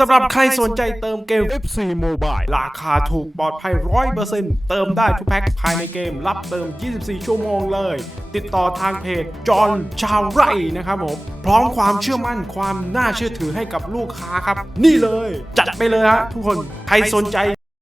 สำหรับใครสนใจเติมเกม FC Mobile ราคาถูกปลอดภัย 100%เติมได้ทุกแพ็คภายในเกม รับเติม 24 ชั่วโมงเลย ติดต่อทางเพจจอห์นชาวไร่นะครับผม พร้อมความเชื่อมั่นความน่าเชื่อถือให้กับลูกค้าครับ นี่เลย จัดไปเลยฮะทุกคนใครสนใจ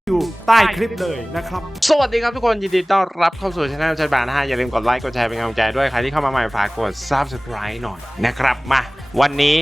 อยู่ใต้คลิปเลยนะครับ สวัสดีครับทุกคน ยินดีต้อนรับเข้าสู่ช anel ชัยบานนะฮะ อย่าลืมกดไลค์ กดแชร์เป็นกำลังใจด้วย ใครที่เข้ามาใหม่ฝากกด subscribe หน่อยนะครับ มา วันนี้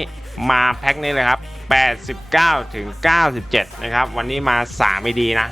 มาแพ็คนี้เลยครับ 89 ถึง 97 นะครับ วันนี้มา3ไม่ดีนะ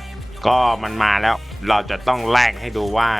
ก็มันมาแล้วเราจะต้องแลกให้ดูว่า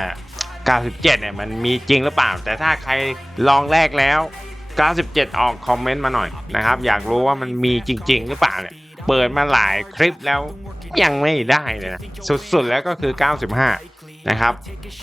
97 เนี่ยมันมีจริงหรือเปล่า แต่ถ้าใครลองแลกแล้ว 97 ออกคอมเมนต์มาหน่อยนะครับ อยากรู้ว่ามันมีจริง ๆ หรือเปล่าเนี่ยเปิดมาหลายคลิปแล้วยังไม่ได้เลยนะ สุดๆแล้วก็คือ 95 นะครับ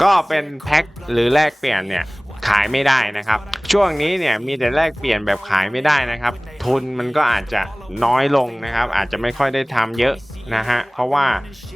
ก็เป็นแพ็คหรือแลกเปลี่ยนเนี่ยขายไม่ได้นะครับ ช่วงนี้เนี่ยมีแต่แลกเปลี่ยนแบบขายไม่ได้นะครับ ทุนมันก็อาจจะน้อยลงนะครับ อาจจะไม่ค่อยได้ทำเยอะนะฮะเพราะว่า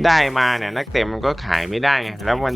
ได้มาเนี่ยนักเตะมันก็ขายไม่ได้ไงแล้วมัน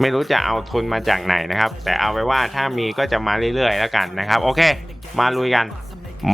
ไม่รู้จะเอาทุนมาจากไหนนะครับ แต่เอาไว้ว่าถ้ามีก็จะมาเรื่อยๆ แล้วกันนะครับ โอเค มาลุยกัน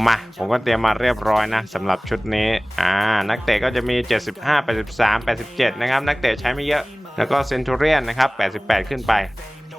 มาผมก็เตรียมมาเรียบร้อยนะสำหรับชุดนี้อ่านักเตะก็จะมี 75 83 87 นะครับ นักเตะใช้ไม่เยอะ แล้วก็เซนตูเรียนนะครับ 88 ขึ้นไป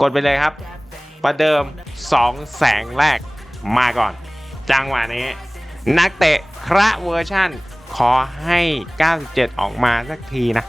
กดไปเลยครับ ประเดิม 2 แสงแรกมาก่อน จังหวะนี้ นักเตะคระเวอร์ชั่น ขอให้ 97 ออกมาสักทีนะ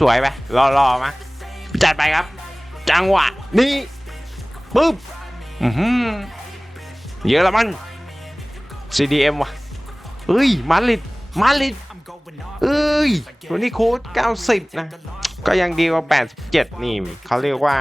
สวยๆไปรอๆมาจัดไปครับ จังหวะนี้ปึ๊บอือหือเยอรมัน CDM ว่ะเอ้ยมาริดมาริด เอ้ยตัวนี้โค้ด90 นะ ก็ยังดีกว่า 87 นี่เขาเรียกว่า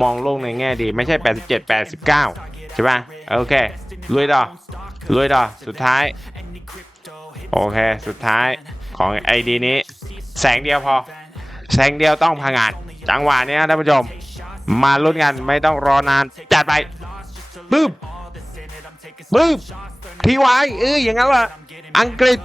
มองโลกในแง่ดี ไม่ใช่ 87 89 ใช่ป่ะ โอเคลุยต่อลุยต่อสุดท้าย โอเค สุดท้ายของ ID นี้ แสงเดียวพอ แสงเดียวต้องพังงาดจังหวะนี้ท่านผู้ชม มาลุ้นกันไม่ต้องรอนาน จัดไปบึ้มบึ้มทีวายเอ้ยอย่างนั้นว่ะอังกฤษ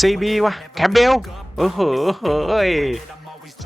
CB วะแคมเบลเออเหอเฮ้ย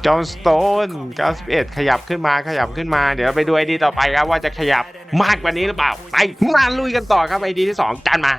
จอห์นสโตน91 ขยับขึ้นมาขยับขึ้นมา เดี๋ยวไปดูไอดีต่อไปครับว่าจะขยับมากกว่านี้หรือเปล่า ไปมาลุยกันต่อครับไอดีที่ 2 จันมา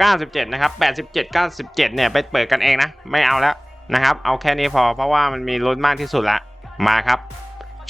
89 97 นะครับ 87 97 เนี่ย ไปเปิดกันเองนะ ไม่เอาแล้วนะครับ เอาแค่นี้พอเพราะว่ามันมีลุ้นมากที่สุดละ มาครับ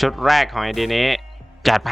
ชุดแรกของไอดีนี้ จัดไป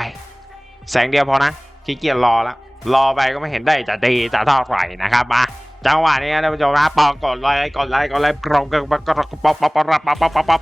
แสงเดียวพอนะขี้เกียจรอแล้วรอไปก็ไม่เห็นได้จะดีจะเท่าไหร่นะครับมา จังหวะนี้ท่านผู้ชมนะปอกกดไลค์กดไลค์กดไลค์ปรองกันปอกปอกปอกปอกปอกปอกปอกปอก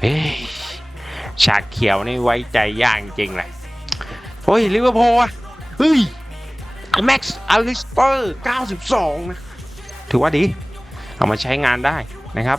เฮ้ยชาเขียวนี่ไว้ใจยากจริงเลยโอ้ยลิเวอร์พูลอะเฮ้ยแม็กซ์อลิสเตอร์92นะถือว่าดี เอามาใช้งานได้นะครับ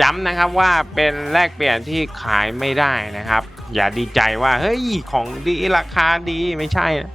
ย้ำนะครับว่าเป็นแลกเปลี่ยนที่ขายไม่ได้นะครับ อย่าดีใจว่า เฮ้ย ของดีราคาดีไม่ใช่นะ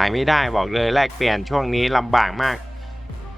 ายไม่ได้บอกเลยแลกเปลี่ยนช่วงนี้ลำบากมาก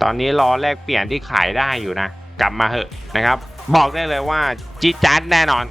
ตอนนี้รอแลกเปลี่ยนที่ขายได้อยู่นะ กลับมาเหอะนะครับ บอกได้เลยว่าจีจัดแน่นอน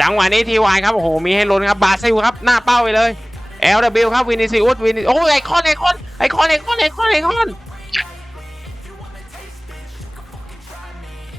จังหวะนี้ทีวายครับโอ้โหมีให้ลุ้นครับบาซิลครับหน้าเป้าไปเลย LW ครับวินิซิอุสวินิโอ้ยไอคอนไอคอนไอคอนไอคอนไอคอนไอคอน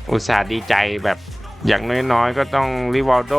อุตส่าห์ดีใจแบบอย่างน้อยๆ ก็ต้องริว a ลโด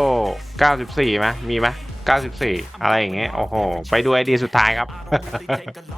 94ไหมมีไหม 94 อะไรอย่างเงี้ย โอ้โห ไปดูไอดีสุดท้ายครับ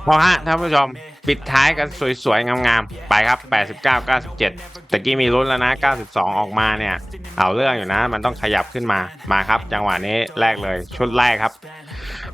พอฮะท่านผู้ชม ปิดท้ายกันสวยๆ งามๆ ไปครับ 89 97 ตะกี้มีลุ้นแล้วนะ 92 ออกมาเนี่ย เอาเรื่องอยู่นะ มันต้องขยับขึ้นมา มาครับ จังหวะนี้แรกเลย ชุดแรกครับ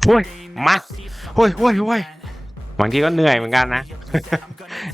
หุ้ย มาหุ้ยหุ้ยหุ้ยบางทีก็เหนื่อยเหมือนกันนะ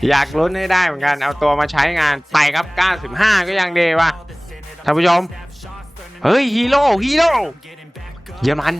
อยากลุ้นให้ได้เหมือนกัน เอาตัวมาใช้งานไปครับ 95 ก็ยังดีว่ะท่านผู้ชม เฮ้ยฮีโร่ฮีโร่ เยอรมัน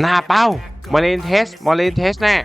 หน้าเป้าโมเลนเทสโมเลนเทสแน่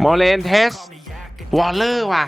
โมเลนเทสวอลเลอร์ว่ะ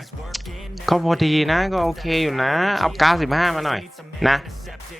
ก็พอดีนะ ก็โอเคอยู่นะ เอา 95 มาหน่อยนะ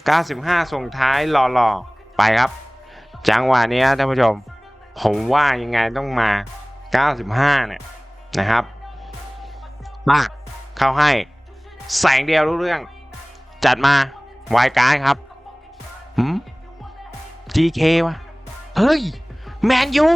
95 ส่งท้ายรอๆ ไปครับ จังหวะนี้ท่านผู้ชม ผมว่ายังไงต้องมา 95 เนี่ยนะครับมาเข้าให้ แสงเดียวรู้เรื่อง จัดมา วายการครับ GK วะเฮ้ย แมนยู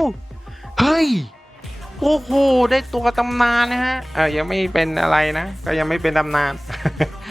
เฮ้ย โอ้โห ได้ตัวตำนานนะฮะ เออยังไม่เป็นอะไรนะ ก็ยังไม่เป็นตำนาน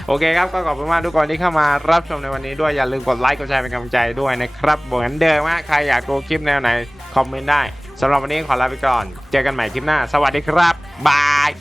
โอเคครับ ก็ขอบคุณมากทุกคนที่เข้ามารับชมในวันนี้ด้วยอย่าลืมกดไลค์ กดแชร์เป็นกำลังใจด้วยนะครับเหมือนเดิมว่าใครอยากดูคลิปแนวไหน คอมเมนต์ได้สำหรับวันนี้ขอลาไปก่อน เจอกันใหม่คลิปหน้า สวัสดีครับ บาย